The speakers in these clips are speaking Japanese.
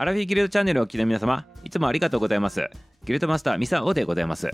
アラフィギルドチャンネルをお聞きの皆様いつもありがとうございます。ギルドマスターミサオでございます。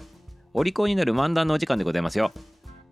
お利口になる漫談のお時間でございますよ。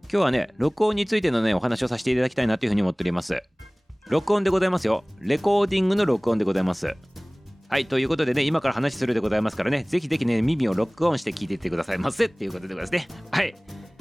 今日はね録音についてのねお話をさせていただきたいなというふうに思っております。録音でございますよ。レコーディングの録音でございます。はいということでね今から話するでございますからねぜひぜひね耳をロックオンして聞いていってくださいませ。っていうことでございますね。はい。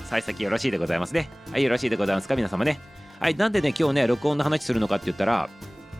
幸先よろしいでございますね。はいよろしいでございますか皆様ね。はいなんでね今日ね録音の話するのかって言ったら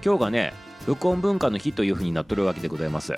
今日がね録音文化の日というふうになっとるわけでございます。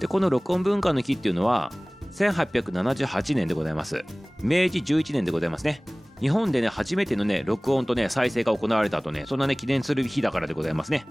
でこの録音文化の日っていうのは1878年でございます。明治11年でございますね。日本でね初めてのね録音とね再生が行われたとねそんなね記念する日だからでございますね。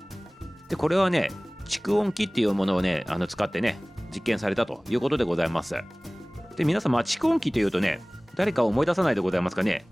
でこれはね蓄音機っていうものをねあの使ってね実験されたということでございます。で皆様蓄音機というとね誰か思い出さないでございますかね？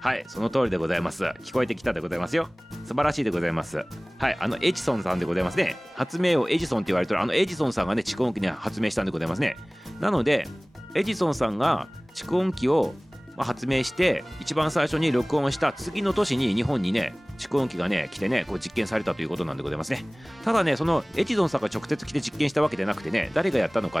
はいその通りでございます。聞こえてきたでございますよ。素晴らしいでございます。はいあのエジソンさんでございますね。発明をエジソンって言われてるあのエジソンさんがね蓄音機ね発明したんでございますね。なのでエジソンさんが蓄音機を発明して一番最初に録音した次の年に日本にね蓄音機がね来てねこう実験されたということなんでございますね。ただねそのエジソンさんが直接来て実験したわけでなくてね誰がやったのか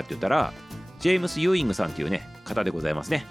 って言ったらジェームス・ユーイングさんっていうね方でございますね。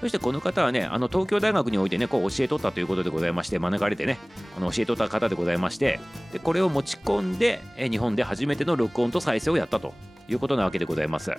そしてこの方はねあの東京大学においてねこう教えとったということでございまして免れてねあの教えとった方でございましてでこれを持ち込んで日本で初めての録音と再生をやったということなわけでございます。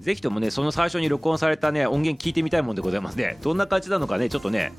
ぜひともねその最初に録音されたね音源聞いてみたいもんでございますね。どんな感じなのかねちょっとね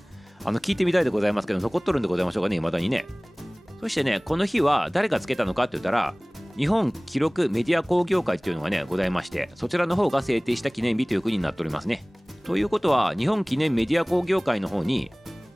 あの聞いてみたいでございますけど残っとるんでございましょうかね未だにね。そしてねこの日は誰がつけたのかって言ったら日本記録メディア工業会っていうのがねございましてそちらの方が制定した記念日という国になっておりますね。ということは日本記念メディア工業会の方に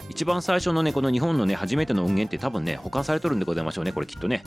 一番最初のねこの日本のね初めての音源って多分ね保管されとるんでございましょうねこれきっとね、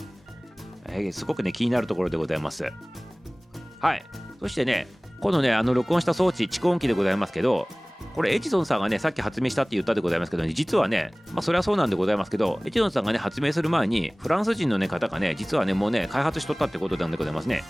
えー、すごくね気になるところでございます。はい。そしてねこのねあの録音した装置蓄音機でございますけどこれエジソンさんがねさっき発明したって言ったでございますけど、ね、実はねまあそれはそうなんでございますけどエジソンさんがね発明する前にフランス人のね方がね実はねもうね開発しとったってことなんでございますね。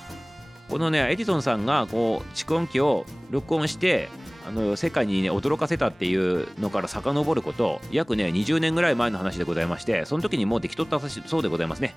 このねエジソンさんがこう蓄音機を録音してあの世界にね驚かせたっていうのから遡ること約ね20年ぐらい前の話でございましてその時にもうできとったそうでございますね。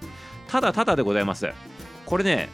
ただただでございます。これね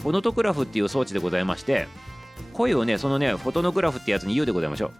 フォノトグラフっていう装置でございまして声をねそのねフォトノグラフってやつに言うでございましょう。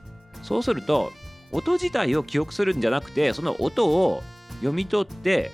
そうすると音自体を記憶するんじゃなくてその音を読み取って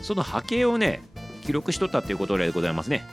その波形をね記録しとったっていうことでございますね。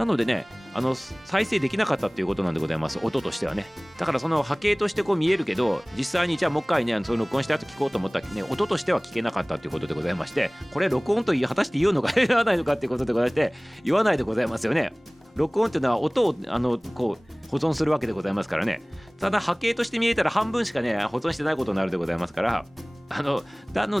なのでねあの再生できなかったっていうことなんでございます。音としてはね。だからその波形としてこう見えるけど実際にじゃあもう一回ねその録音した後聞こうと思ったらね音としては聞けなかったということでございましてこれ録音と果たして言うのか言わないのかっていうことでございまして言わないでございますよね。録音っていうのは音をあのこう保存するわけでございますからね。ただ波形として見えたら半分しかね保存してないことになるでございますからあのなの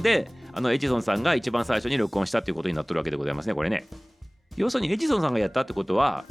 であのエジソンさんが一番最初に録音したっていうことになってるわけでございますねこれね。要するにエジソンさんがやったってことは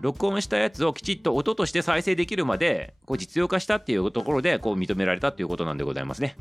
録音したやつをきちっと音として再生できるまでこう実用化したっていうところでこう認められたっていうことなんでございますね。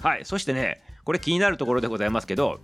はいそしてねこれ気になるところでございますけど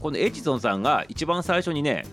このエジソンさんが一番最初にね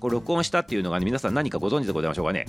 こう録音したっていうのが、ね、皆さん何かご存知でございましょうかね。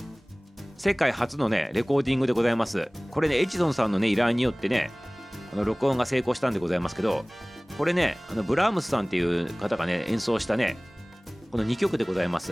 世界初のねレコーディングでございます。これねエジソンさんのね依頼によってねあの録音が成功したんでございますけどこれねあのブラームスさんっていう方がね演奏したねこの2曲でございます。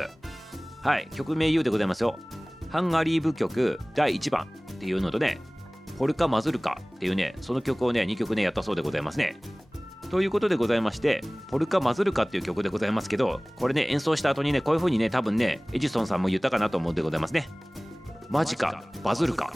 はい曲名言うでございますよ。ハンガリー舞曲第1番っていうのとねポルカ・マズルカっていうねその曲をね2曲ねやったそうでございますね。ということでございましてポルカ・マズルカっていう曲でございますけどこれね演奏した後にねこういう風にね多分ねエジソンさんも言ったかなと思うんでございますね。マジかバズるか。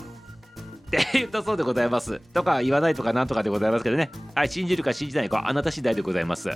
って言ったそうでございます。とか言わないとかなんとかでございますけどね。はい信じるか信じないかあなた次第でございます。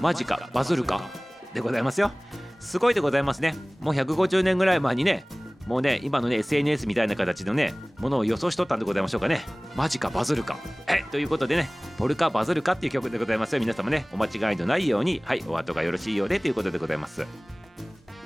マジかバズるか。でございますよ。すごいでございますね。もう150年ぐらい前にねもうね今のね SNS みたいな形のねものを予想しとったんでございましょうかね。マジかバズるか。えということでねポルカバズるかっていう曲でございますよ。皆様ねお間違いのないように。はいお後がよろしいようでということでございます。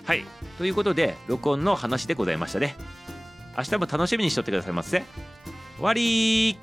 はいということで録音の話でございましたね。明日も楽しみにしとってくださいませ。終わり